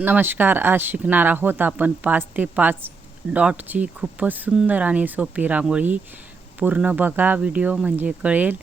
नमस्कार आज शिकणार आहोत आपण पाच ते पाच डॉटची खूपच सुंदर आणि सोपी रांगोळी. पूर्ण बघा व्हिडिओ म्हणजे कळेल.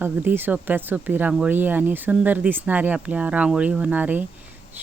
अगदी सोप्यात सोपी रांगोळी आणि सुंदर दिसणारी आपल्या रांगोळी होणारे.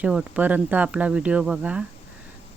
शेवटपर्यंत आपला व्हिडिओ बघा.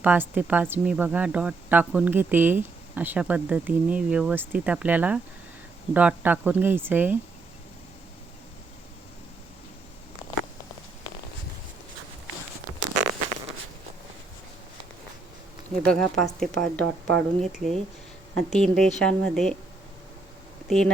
पाच ते पाच मी बघा डॉट टाकून घेते. अशा पद्धतीने व्यवस्थित आपल्याला डॉट टाकून घ्यायचं आहे हे बघा पाच ते पाच डॉट पाडून घेतले. आणि तीन रेषांमध्ये तीन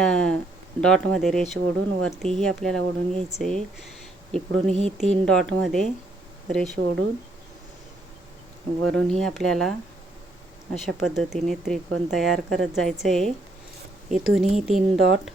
डॉटमध्ये रेष ओढून वरतीही आपल्याला ओढून घ्यायचं. आहे इकडूनही तीन डॉटमध्ये रेष ओढून वरूनही आपल्याला अशा पद्धतीने त्रिकोण तयार करत जायचं आहे इथूनही तीन डॉट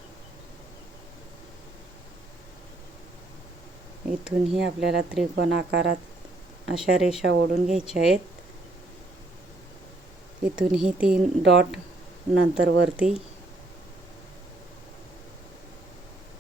इथूनही आपल्याला त्रिकोण आकारात अशा रेषा ओढून घ्यायच्या आहेत. इथूनही तीन डॉट नंतर वरती.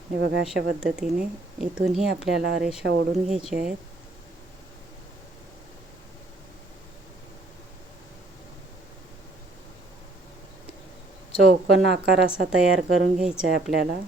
हे बघा अशा पद्धतीने इथूनही आपल्याला रेषा ओढून घ्यायच्या आहेत. चौकन आकार असा तयार करून घ्यायचा आहे आपल्याला.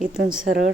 इथून सरळ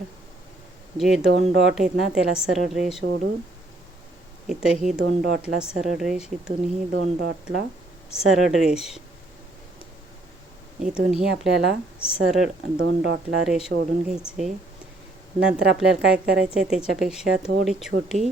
जे दोन डॉट आहेत ना त्याला सरळ रेष ओढून इथंही दोन डॉटला सरळ रेष इथूनही दोन डॉटला सरळ रेष. इथूनही आपल्याला सरळ दोन डॉटला रेष ओढून घ्यायचे. नंतर आपल्याला काय करायचं आहे त्याच्यापेक्षा थोडी छोटी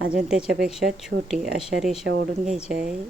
अजून त्याच्यापेक्षा छोटी अशा रेषा ओढून घ्यायच्या आहे.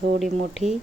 थोडी मोठी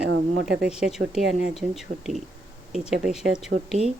मोठ्यापेक्षा छोटी आणि अजून छोटी. याच्यापेक्षा छोटी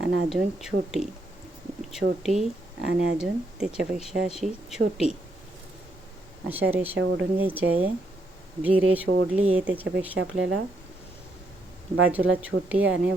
आणि अजून छोटी. छोटी आणि अजून त्याच्यापेक्षा अशी छोटी. अशा रेषा ओढून घ्यायच्या आहे. जी रेष ओढली आहे त्याच्यापेक्षा आपल्याला बाजूला छोटी आणि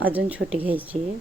अजून छोटी घ्यायची आहे.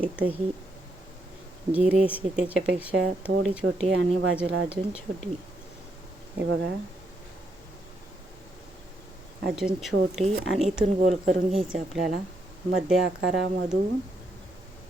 इथंही जी रेस आहे त्याच्यापेक्षा थोडी छोटी आणि बाजूला अजून छोटी. हे बघा. अजून छोटी आणि इथून गोल करून घ्यायचं आपल्याला. मध्य आकारामधून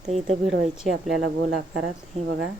तर इथं भिडवायची आपल्याला गोल आकारात. हे बघा.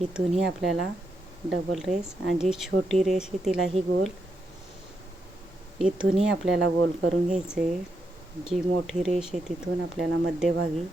इथूनही आपल्याला डबल रेस आणि जी छोटी रेस आहे तिलाही गोल. इथूनही आपल्याला गोल करून घ्यायचं. आहे जी मोठी रेष आहे तिथून आपल्याला मध्यभागी.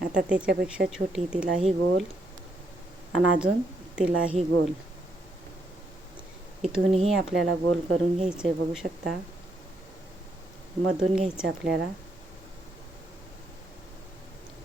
आता त्याच्यापेक्षा छोटी तिलाही गोल आणि अजून तिलाही गोल. इथूनही आपल्याला गोल करून घ्यायचं आहे बघू शकता. मधून घ्यायचं आपल्याला.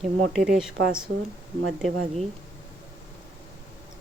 ही मोठी रेषपासून मध्यभागी.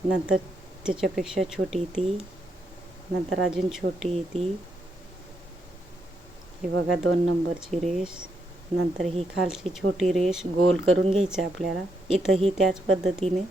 नंतर त्याच्यापेक्षा छोटी ती. नंतर अजून छोटी ती. ही बघा दोन नंबरची रेष. नंतर ही खालची छोटी रेष गोल करून घ्यायची आपल्याला. इथंही त्याच पद्धतीने.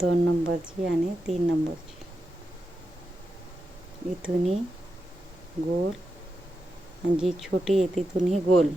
दोन नंबरची आणि तीन नंबरची. इथूनही गोल. आणि जी छोटी आहे तिथूनही गोल.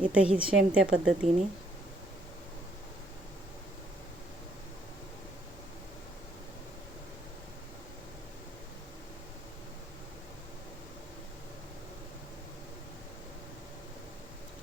इथंही सेम त्या पद्धतीने.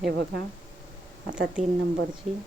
हे बघा. आता तीन नंबरची.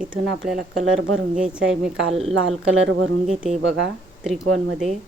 इथून आपल्याला कलर भरून घ्यायचा आहे. मी काल लाल कलर भरून घेते बघा त्रिकोणमध्ये.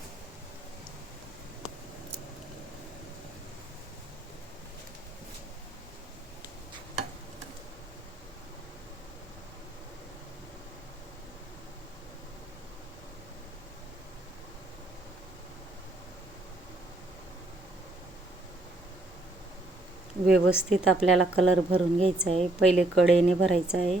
व्यवस्थित आपल्याला कलर भरून घ्यायचा आहे. पहिले कडेने भरायचा आहे.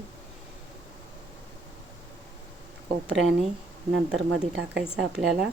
कोपऱ्याने नंतर मध्ये टाकायचं आपल्याला.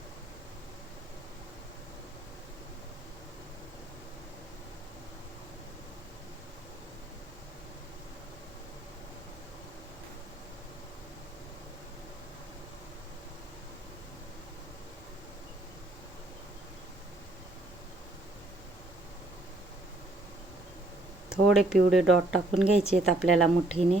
थोडे पिवळे डॉट टाकून घ्यायचे आहेत आपल्याला मुठीने.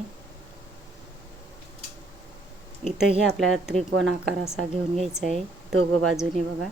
इथंही आपल्याला त्रिकोण आकार असा घेऊन घ्यायचा आहे. दोघं बाजूने बघा.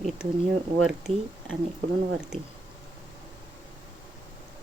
इथूनही वरती आणि इकडून वरती.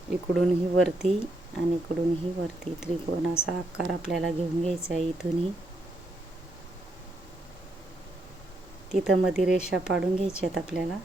इकडूनही वरती आणि इकडूनही वरती. त्रिकोण असा आकार आपल्याला घेऊन घ्यायचा आहे इथूनही. तिथं मध्ये रेषा पाडून घ्यायच्या आहेत आपल्याला.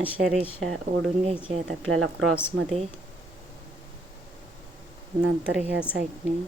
अशा रेषा ओढून घ्यायच्या आहेत आपल्याला क्रॉसमध्ये नंतर ह्या साईडने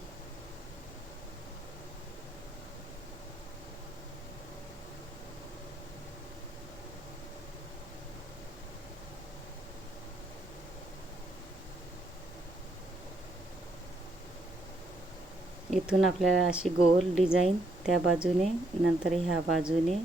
इथून आपल्याला अशी गोल डिझाईन त्या बाजूने नंतर ह्या बाजूने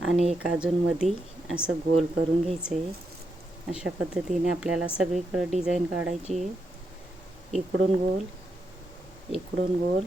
आणि एक अजून मधी असं गोल करून घ्यायचं आहे अशा पद्धतीने आपल्याला सगळीकडे डिझाईन काढायची आहे. इकडून गोल इकडून गोल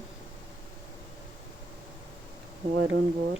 वरून गोल.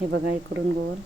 हे बघा इकडून गोल.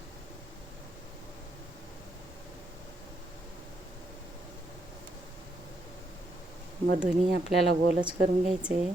मधूनही आपल्याला गोलच करून घ्यायचं आहे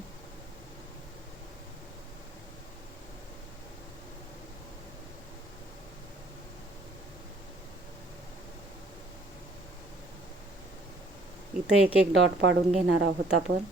इथं एक एक डॉट पाडून घेणार आहोत आपण.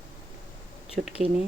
चुटकीने.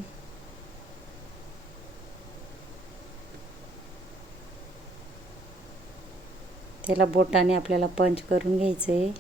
त्याला बोटाने आपल्याला पंच करून घ्यायचं. आहे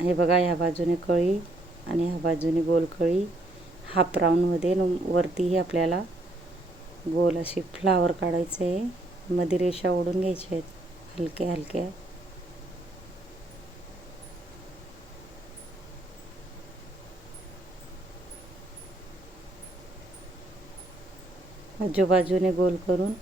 हे बघा ह्या बाजूने कळी आणि ह्या बाजूने गोल कळी. हाफ राऊंडमध्ये वरतीही आपल्याला गोल अशी फ्लावर काढायचं. आहे मध्ये रेषा ओढून घ्यायच्या आहेत. हलक्या हलक्या. आजूबाजूने गोल करून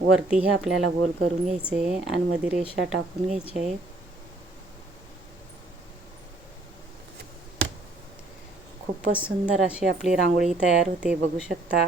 वरतीही आपल्याला गोल करून घ्यायचे आहे आणि मध्ये रेषा टाकून घ्यायच्या आहेत. खूपच सुंदर अशी आपली रांगोळी तयार होते बघू शकता.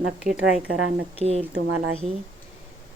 नक्की ट्राय करा नक्की येईल तुम्हालाही.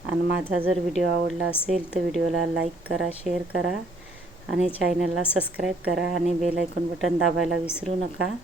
आणि माझा जर व्हिडिओ आवडला असेल तर व्हिडिओला लाईक करा शेअर करा आणि चॅनलला सबस्क्राईब करा आणि बेल आयकॉन बटन दाबायला विसरू नका.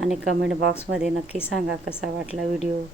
आणि कमेंट बॉक्समध्ये नक्की सांगा कसा वाटला व्हिडिओ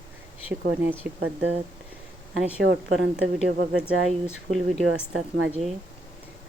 शिकवण्याची पद्धत. आणि शेवटपर्यंत व्हिडिओ बघत जा यूजफुल व्हिडिओ असतात माझे.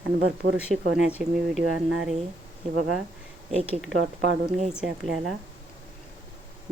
आणि भरपूर शिकवण्याचे मी व्हिडिओ आणणार आहे. हे बघा एक एक डॉट पाडून घ्यायचे आपल्याला.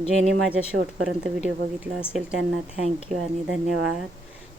ज्यांनी माझ्या शेवटपर्यंत व्हिडिओ बघितला असेल त्यांना थँक्यू आणि धन्यवाद.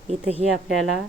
इथंही आपल्याला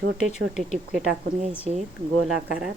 छोटे छोटे टिपके टाकून घ्यायचे गोल आकारात.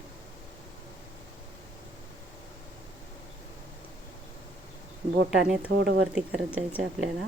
बोटाने थोडं वरती करत जायचं आपल्याला.